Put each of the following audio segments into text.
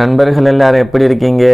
நண்பர்கள் எல்லாரும் எப்படி இருக்கீங்க?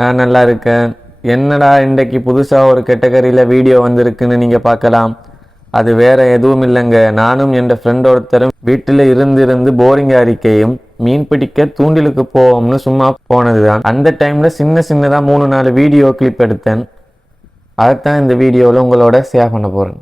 நான் நல்லா இருக்கேன். என்னடா இன்றைக்கு புதுசாக ஒரு கேட்டகரியில் வீடியோ வந்திருக்குன்னு நீங்கள் பார்க்கலாம். அது வேற எதுவும் இல்லைங்க. நானும் என் ஃப்ரெண்ட் ஒருத்தரும் வீட்டில் இருந்து இருந்து போரிங் அறிக்கையும் மீன் பிடிக்க தூண்டிலுக்கு போவோம்னு சும்மா போனதுதான். அந்த டைமில் சின்ன சின்னதாக மூணு நாலு வீடியோ கிளிப் எடுத்தேன். அதைத்தான் இந்த வீடியோவில் உங்களோட ஷேர் பண்ண போகிறேன்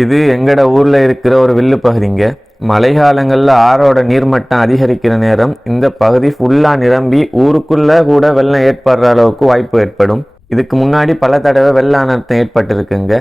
இது எங்கட ஊர்ல இருக்கிற ஒரு வில்லு பகுதிங்க மழைக்காலங்களில் ஆறோட நீர்மட்டம் அதிகரிக்கிற நேரம் இந்த பகுதி ஃபுல்லாக நிரம்பி ஊருக்குள்ளே கூட வெள்ளம் ஏற்படுற அளவுக்கு வாய்ப்பு ஏற்படும். இதுக்கு முன்னாடி பல தடவை வெள்ள அனர்த்தம் ஏற்பட்டிருக்குங்க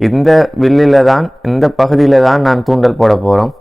இந்த வில்லில் தான் இந்த பகுதியில் தான் நான் தூண்டல் போட போகிறோம்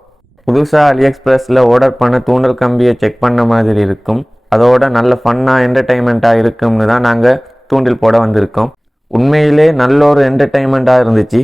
புதுசாக அலி எக்ஸ்பிரஸில் ஆர்டர் பண்ண தூண்டல் கம்பியை செக் பண்ண மாதிரி இருக்கும். அதோட நல்ல ஃபன்னாக என்டர்டைன்மெண்ட்டாக இருக்கும்னு தான் நாங்கள் தூண்டில் போட வந்திருக்கோம். உண்மையிலே நல்ல ஒரு என்டர்டைன்மெண்ட்டாக இருந்துச்சு.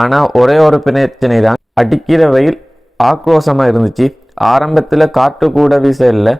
ஆனால் ஒரே ஒரு பிரச்சனை தான் அடிக்கிற வெயில் ஆக்ரோஷமாக இருந்துச்சு. ஆரம்பத்தில் காற்று கூட வீச இல்லை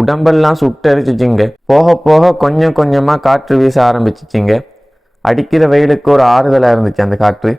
உடம்பெல்லாம் சுட்டரிச்சிச்சிங்க. போக போக கொஞ்சம் கொஞ்சமாக காற்று வீச ஆரம்பிச்சிச்சிங்க. அடிக்கிற வெயிலுக்கு ஒரு ஆறுதலாக இருந்துச்சு அந்த காற்று.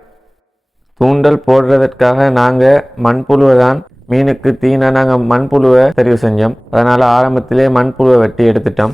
தூண்டல் போடுறதற்காக நாங்கள் மண்புழுவை தான் மீனுக்கு தீனா நாங்கள் மண்புழுவை தெரிவு செஞ்சோம். அதனால் ஆரம்பத்திலே மண்புழுவை வெட்டி எடுத்துட்டோம்.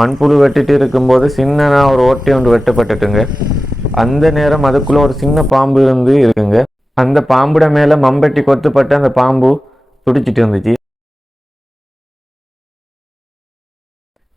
மண்புழு வெட்டிட்டு இருக்கும்போது சின்னனாக ஒரு ஓட்டை ஒன்று வெட்டப்பட்டுட்டுங்க. அந்த நேரம் அதுக்குள்ள ஒரு சின்ன பாம்பு இருந்து இருக்குங்க. அந்த பாம்புட மேல மம்பட்டி கொத்துப்பட்டு அந்த பாம்பு துடிச்சிட்டு இருந்துச்சு.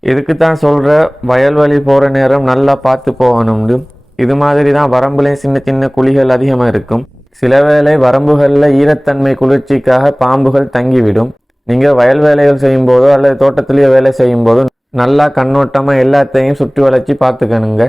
இதுக்கு தான் சொல்ற வயல்வெளி போற நேரம் நல்லா பார்த்து போகணும்னு இது மாதிரி தான் வரம்புலையும் சின்ன சின்ன குழிகள் அதிகமாக இருக்கும். சில வேளை வரம்புகளில் ஈரத்தன்மை குளிர்ச்சிக்காக பாம்புகள் தங்கிவிடும். நீங்கள் வயல் வேலைகள் செய்யும் போதோ அல்லது தோட்டத்திலேயே வேலை செய்யும் போதோ நல்லா கண்ணோட்டமாக எல்லாத்தையும் சுற்றி வளைச்சி பார்த்துக்கணுங்க.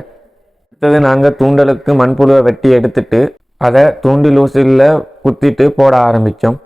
அடுத்தது நாங்கள் தூண்டலுக்கு மண்புழுவை வெட்டி எடுத்துட்டு அதை தூண்டில் ஊசியில் குத்திட்டு போட ஆரம்பித்தோம்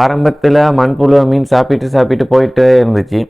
ஆரம்பத்தில் மண்புழுவை மீன் சாப்பிட்டு சாப்பிட்டு போயிட்டே இருந்துச்சு.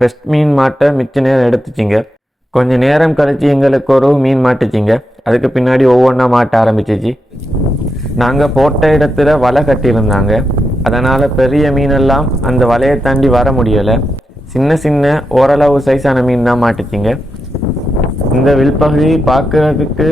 பெஸ்ட் மீன் மாட்ட மிச்ச நேரம் எடுத்துச்சிங்க. கொஞ்சம் நேரம் கழித்து எங்களுக்கு ஒரு மீன் மாட்டுச்சிங்க. அதுக்கு பின்னாடி ஒவ்வொன்றா மாட்ட ஆரம்பிச்சிச்சு. நாங்கள் போட்ட இடத்துல வலை கட்டியிருந்தாங்க. அதனால் பெரிய மீனெல்லாம் அந்த வலையை தாண்டி வர முடியலை. சின்ன சின்ன ஓரளவு சைஸான மீன் தான் மாட்டுச்சிங்க. இந்த வில்பகுதி பார்க்கறதுக்கு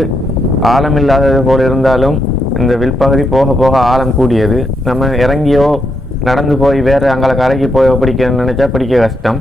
ஆழம் இல்லாதது போல இருந்தாலும் இந்த வில்பகுதி போக போக ஆழம் கூடியது. நம்ம இறங்கியோ நடந்து போய் வேறு அங்கே கரைக்கு போய் பிடிக்கணும்னு நினச்சா பிடிக்க கஷ்டம்.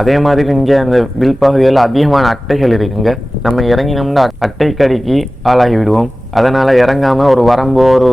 அதே மாதிரி இங்கே அந்த வில்பகுதியில் அதிகமான அட்டைகள் இருக்குங்க. நம்ம இறங்கினோம்னா அட்டை கடிக்கு ஆளாகி விடுவோம் அதனால் இறங்காமல் ஒரு வரம்போ ஒரு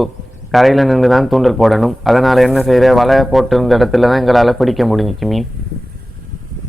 கரையில் நின்று தான் தூண்டல் போடணும். அதனால் என்ன செய்கிற வலை போட்டிருந்த இடத்துல தான் எங்களால் பிடிக்க முடிஞ்சிச்சு மீன்.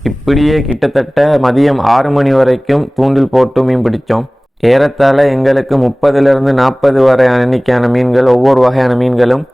இப்படியே கிட்டத்தட்ட மதியம் ஆறு மணி வரைக்கும் தூண்டில் போட்டு மீன் பிடித்தோம் ஏறத்தாழ எங்களுக்கு முப்பதுலேருந்து நாற்பது வரை எண்ணிக்கையான மீன்கள் ஒவ்வொரு வகையான மீன்களும்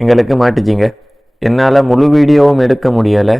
எங்களுக்கு மாட்டிச்சிங்க. என்னால் முழு வீடியோவும் எடுக்க முடியலை.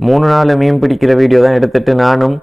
மூணு நாள் மீன் பிடிக்கிற வீடியோ தான் எடுத்துட்டு நானும்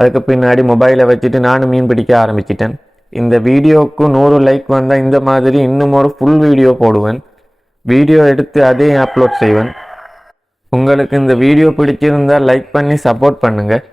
அதுக்கு பின்னாடி மொபைலை வச்சுட்டு நானும் மீன் பிடிக்க ஆரம்பிச்சிட்டேன். இந்த வீடியோவுக்கு நூறு லைக் வந்தால் இந்த மாதிரி இன்னும் ஒரு ஃபுல் வீடியோ போடுவேன். வீடியோ எடுத்து அதே அப்லோட் செய்வேன். உங்களுக்கு இந்த வீடியோ பிடிச்சிருந்தா லைக் பண்ணி சப்போர்ட் பண்ணுங்கள்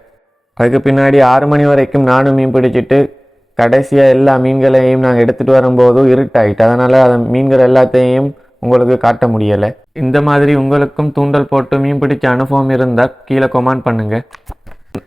அதுக்கு பின்னாடி ஆறு மணி வரைக்கும் நானும் மீன் பிடிச்சிட்டு கடைசியாக எல்லா மீன்களையும் நாங்கள் எடுத்துகிட்டு வரும்போது இருட்டாயிட்டு அதனால் அந்த மீன்கள் எல்லாத்தையும் உங்களுக்கு காட்ட முடியலை. இந்த மாதிரி உங்களுக்கும் தூண்டல் போட்டு மீன் பிடிச்ச அனுபவம் இருந்தால் கீழே கமெண்ட் பண்ணுங்கள்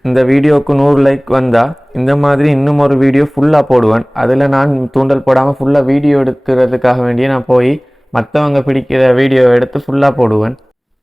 இந்த வீடியோவுக்கு நூறு லைக் வந்தால் இந்த மாதிரி இன்னும் ஒரு வீடியோ ஃபுல்லாக போடுவேன். அதில் நான் தூண்டல் போடாமல் ஃபுல்லாக வீடியோ எடுக்கிறதுக்காக வேண்டிய நான் போய் மற்றவங்க பிடிக்கிற வீடியோ எடுத்து ஃபுல்லாக போடுவேன்.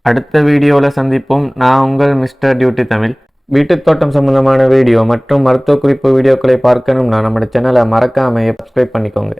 அடுத்த வீடியோவில் சந்திப்போம். நான் உங்கள் மிஸ்டர் டியூட்டி தமிழ். வீட்டுத் தோட்டம் சம்பந்தமான வீடியோ மற்றும் மருத்துவ குறிப்பு வீடியோக்களை பார்க்கணும்னா நம்ம சேனலை மறக்காமல் சப்ஸ்கிரைப் பண்ணிக்கோங்க.